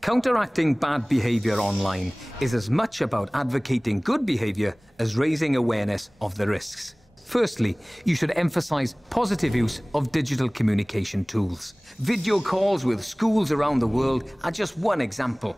Counteracting bad behaviour online is as much about advocating good behaviour as raising awareness of the risks. Firstly, you should emphasise positive use of digital communication tools. Video calls with schools around the world are just one example.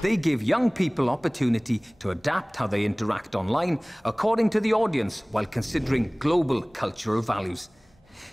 They give young people opportunity to adapt how they interact online according to the audience while considering global cultural values.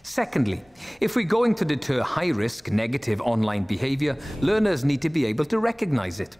Secondly, if we're going to deter high-risk negative online behaviour, learners need to be able to recognise it.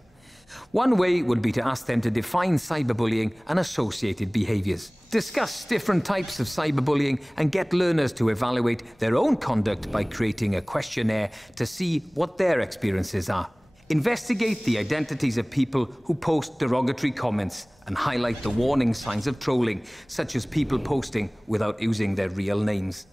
One way would be to ask them to define cyberbullying and associated behaviours. Discuss different types of cyberbullying and get learners to evaluate their own conduct by creating a questionnaire to see what their experiences are. Investigate the identities of people who post derogatory comments and highlight the warning signs of trolling, such as people posting without using their real names.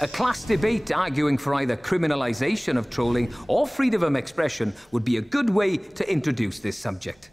A class debate arguing for either criminalisation of trolling or freedom of expression would be a good way to introduce this subject.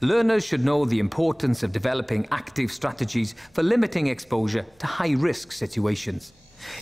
Learners should know the importance of developing active strategies for limiting exposure to high-risk situations.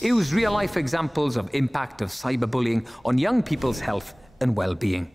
Use real-life examples of impact of cyberbullying on young people's health and well-being.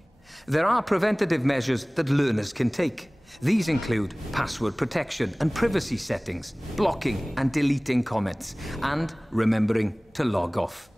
There are preventative measures that learners can take. These include password protection and privacy settings, blocking and deleting comments, and remembering to log off.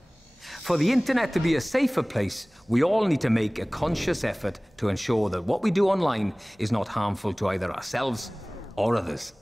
For the internet to be a safer place, we all need to make a conscious effort to ensure that what we do online is not harmful to either ourselves or others.